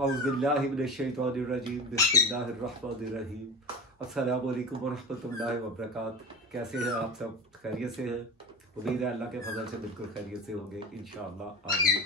अस्सलाम वरहमतुल्लाहि वबरकात कैसे हैं आप सब? खैरियत से हैं? उम्मीद है अल्लाह के फजल से बिल्कुल खैरियत से होंगे इन आगे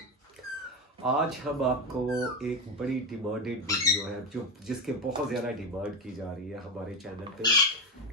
आज हम आपको एक बड़ी डिमांडेड वीडियो है, जो, जिसके बहुत ज़्यादा डिमांड की जा रही है हमारे चैनल पे,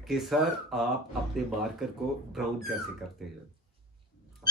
कि सर आप अपने मार्कर को ब्राउन कैसे करते हैं?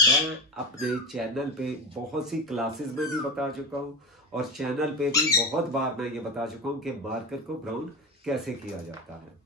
मैं अपने चैनल पे बहुत सी क्लासेस में भी बता चुका हूँ और चैनल पे भी बहुत बार मैं ये बता चुका हूँ कि मार्कर को ब्राउन कैसे किया जाता है।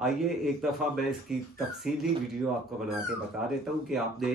आइए एक दफ़ा मैं इसकी तफसीली वीडियो आपको बना के बता देता हूँ कि आपने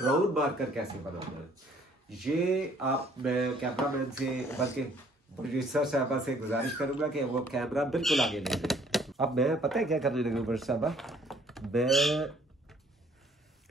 ब्राउन मार्कर कैसे बनाना है। ये आप, मैं कैमरा मैन से बल्कि प्रोड्यूसर साहबा से गुजारिश करूँगा कि वो कैमरा बिल्कुल आगे ले लें अब मैं, पता है क्या करने लगा बट साहबा? मैं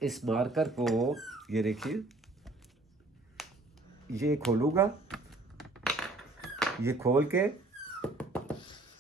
इस मार्कर को ये देखिए, ये खोलूँगा, ये खोल के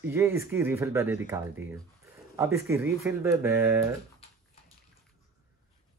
ये इसकी रिफिल मैंने निकाल दी है। अब इसकी रीफिल में मैं,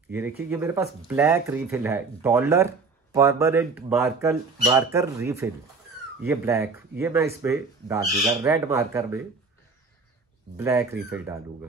ये देखिए, ये मेरे पास ब्लैक रीफिल है dollar permanent marker marker refill ये ब्लैक ये मैं इसमें डाल दूँगा रेड मार्कर में ब्लैक रीफिल डालूँगा।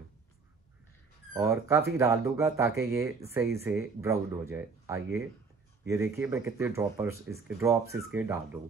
और काफ़ी डाल दूँगा ताकि ये सही से ब्राउन हो जाए। आइए, ये देखिए, मैं कितने ड्रॉपर्स इसके ड्रॉप्स इसके डाल दूँ।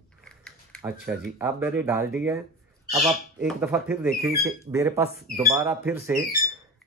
अच्छा जी, अब मैंने डाल दिया है। अब आप एक दफ़ा फिर देखें कि मेरे पास दोबारा फिर से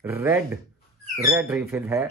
रेड रेड रिफिल है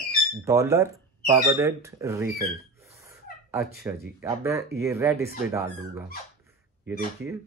डॉलर परमानेंट रिफिल अच्छा जी, अब मैं ये रेड इसमें डाल दूँगा। ये देखिए।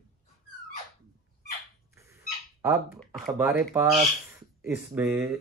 अब हमारे पास इसमें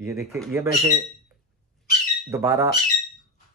ये देखिए, ये मैं इसे दोबारा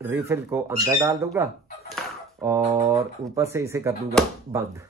रिफिल को अंदर डाल दूँगा और ऊपर से इसे कर दूँगा बंद।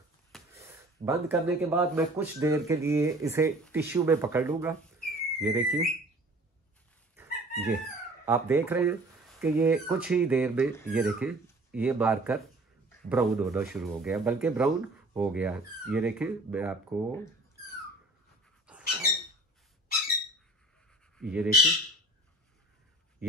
बंद करने के बाद मैं कुछ देर के लिए इसे टिश्यू में पकड़ लूँगा। ये देखिए, ये आप देख रहे हैं कि ये कुछ ही देर में, ये देखिए, ये मार्कर ब्राउन होना शुरू हो गया, बल्कि ब्राउन हो गया। ये देखिए, मैं आपको ये देखिए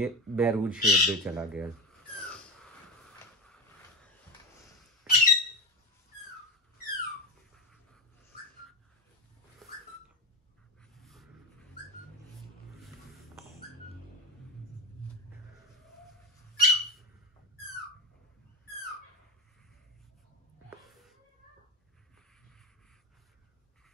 ये बैरूज शेर में चला गया।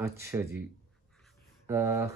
अच्छा जी। आ,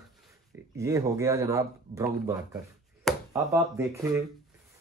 ये हो गया जनाब ब्राउन मार्कर। अब आप देखें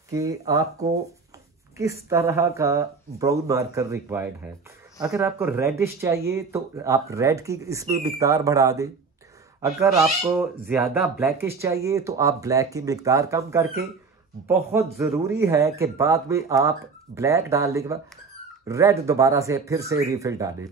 कि आपको किस तरह का ब्राउन मार्कर रिक्वायर्ड है। अगर आपको रेडिश चाहिए तो आप रेड की इसमें मकदार बढ़ा दें। अगर आपको ज़्यादा ब्लैकिश चाहिए तो आप ब्लैक की मकदार कम करके बहुत ज़रूरी है कि बाद में आप ब्लैक डालने के बाद रेड दोबारा से फिर से रिफिल डालें।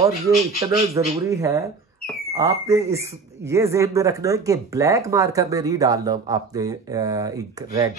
और ये इतना ज़रूरी है, आपने इस, ये जेहन में रखना है कि ब्लैक मार्कर में नहीं डालना आपने इंक रेड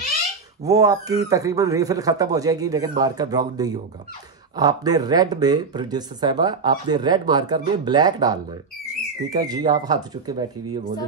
वो आपकी तकरीबन रिफिल ख़त्म हो जाएगी, लेकिन मार्कर ब्राउन नहीं होगा। आपने रेड में प्रोड्यूसर साहबा, आपने रेड मार्कर में ब्लैक डालना है। ठीक है जी, आप हाथ चुके बैठी हुई है बोले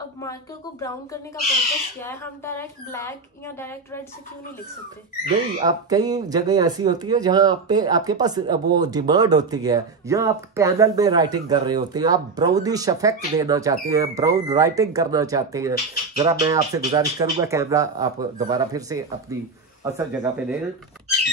अब मार्कर को ब्राउन करने का पर्पस क्या है? हम डायरेक्ट ब्लैक या डायरेक्ट रेड से क्यों नहीं लिख सकते? नहीं, आप कई जगह ऐसी होती है जहाँ आप पे, आपके पास वो डिमांड होती है या आप पैनल में राइटिंग कर रहे होते हैं। आप ब्राउनिश इफ़ेक्ट देना चाहते हैं ब्राउन राइटिंग करना चाहते हैं। जरा मैं आपसे गुजारिश करूँगा कैमरा आप दोबारा फिर से अपनी असल जगह पे ले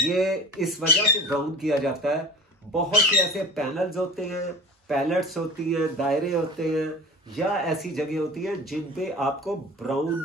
ये इस वजह से ब्राउन किया जाता है। बहुत से ऐसे पैनल्स होते हैं पैलेट्स होती हैं, दायरे होते हैं या ऐसी जगह होती है जिन पे आपको ब्राउन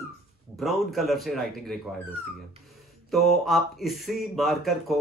ब्राउन कलर से राइटिंग रिक्वायर्ड होती है। तो आप इसी मार्कर को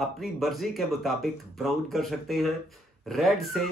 अपनी मर्ज़ी के मुताबिक ब्राउन कर सकते हैं। रेड से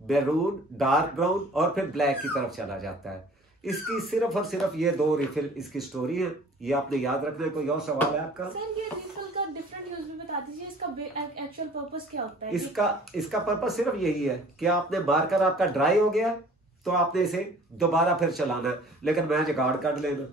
मैरून डार्क ब्राउन और फिर ब्लैक की तरफ़ चला जाता है। इसकी सिर्फ़ और सिर्फ़ ये दो रिफिल इसकी स्टोरी है। ये आपने याद रखना है कोई और सवाल है आपका? सर ये रिफिल का डिफरेंट यूज़ भी बता दीजिए। इसका एक्चुअल पर्पस क्या होता है? इसका इसका पर्पस सिर्फ़ यही है कि आपने मार्कर आपका ड्राई हो गया तो आपने इसे दोबारा फिर चलाना है। लेकिन मैं जुगाड़ कर लेना।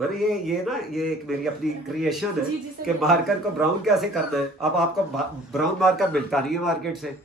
मैंने ये ये ना ये एक मेरी अपनी क्रिएशन है। कि मार्कर को ब्राउन कैसे करना है। अब आपको ब्राउन मार्कर मिलता नहीं है मार्केट से।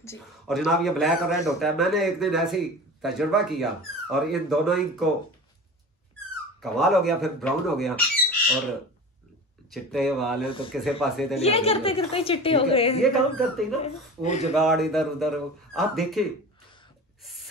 और जनाब ये ब्लैक और रेड होता है। मैंने एक दिन ऐसे ही तजुर्बा किया और इन दोनों इंक को कमाल हो गया फिर ब्राउन हो गया। और चिट्टे वाल हैं तो किसे पासे ये करते करते चिट्टे हो गए। ये काम करते हैं ना। वो जुगाड़ इधर उधर आप देखें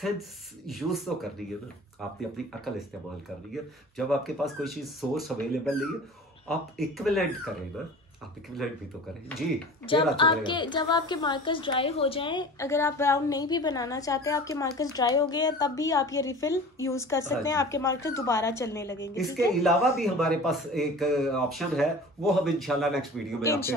सेंस यूज़ तो कर रही है ना। आपने अपनी अकल इस्तेमाल कर रही है। जब आपके पास कोई चीज़ सोर्स अवेलेबल नहीं है, आप इक्विलेंट करें ना। भी तो करें। जी जब आपके जब आपके मार्कर्स ड्राई हो जाएँ अगर आप ब्राउन नहीं भी बनाना चाहते आपके मार्कर्स ड्राई हो गए हैं तब भी आप ये रिफिल यूज़ कर सकते हैं हाँ आपके मार्कर्स दोबारा चलने लगेंगे इसके अलावा भी हमारे पास एक ऑप्शन है वो हम इंशाल्लाह नेक्स्ट वीडियो में आपसे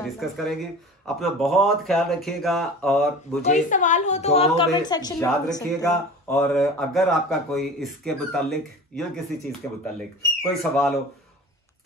डिस्कस करेंगे। अपना बहुत ख्याल रखिएगा और मुझे कोई सवाल हो तो आप दुआओं comment में याद रखिएगा और अगर आपका कोई इसके मुतालिक या किसी चीज़ के मुतालिक कोई सवाल हो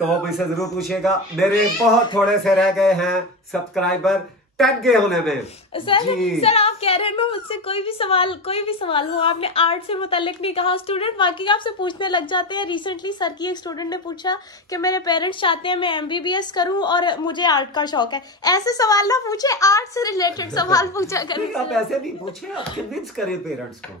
तो वो मुझसे ज़रूर पूछेगा मेरे बहुत थोड़े से रह गए हैं सब्सक्राइबर। टेन के होने में सर सर आप कह रहे हैं ना मुझसे कोई भी सवाल कोई भी सवाल हो आपने आर्ट से मुतालिक नहीं कहा। स्टूडेंट बाकी आपसे पूछने लग जाते हैं। रिसेंटली सर की एक स्टूडेंट ने पूछा कि मेरे पेरेंट्स चाहते हैं मैं एमबीबीएस करूँ और मुझे आर्ट का शौक है। ऐसे सवाल ना पूछे आर्ट से रिलेटेड सवाल पूछा नहीं, आप करें ऐसे नहीं पूछे आप कन्विंस करें पेरेंट्स को।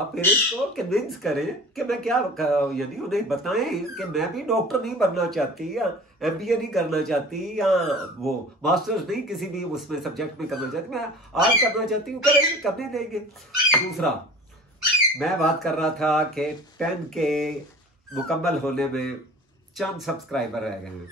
आप पेरेंट्स को कन्विंस करें कि मैं क्या यानी उन्हें बताएँ कि मैं भी डॉक्टर नहीं बनना चाहती या एमबीए नहीं करना चाहती या वो मास्टर्स नहीं किसी भी उसमें सब्जेक्ट में करना चाहती? मैं आर्ट करना चाहती हूँ करेंगे करने देंगे। दूसरा मैं बात कर रहा था कि टेन के मुकम्मल होने में चंद सब्सक्राइबर रह गए हैं।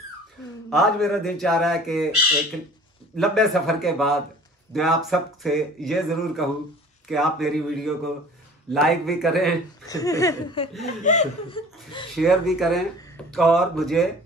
आज मेरा दिल चाह रहा है कि एक लंबे सफ़र के बाद मैं आप सबसे ये ज़रूर कहूँ कि आप मेरी वीडियो को लाइक भी करें शेयर भी करें और मुझे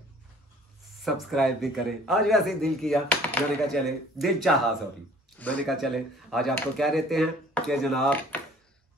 सब्सक्राइब भी करें। आज वैसे ही दिल किया मैंने कहा चले दिल चाहा सॉरी मैंने कहा चले आज आपको क्या देते हैं? कि जनाब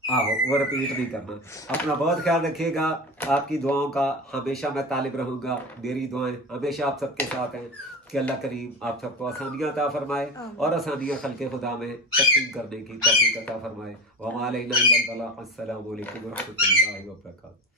आओ वो रिपीट नहीं करना। अपना बहुत ख्याल रखिएगा आपकी दुआओं का हमेशा मैं तालिब रहूँगा। मेरी दुआएँ हमेशा आप सबके साथ हैं। कि अल्लाह करीम आप सबको आसानियाँ अता फरमाए और आसानियाँ खल के खुदा में तकसीम करने की तौफीक अता फरमाए। वमाल वालेकुम वरहमतुल्लाहि वबरकातुहू।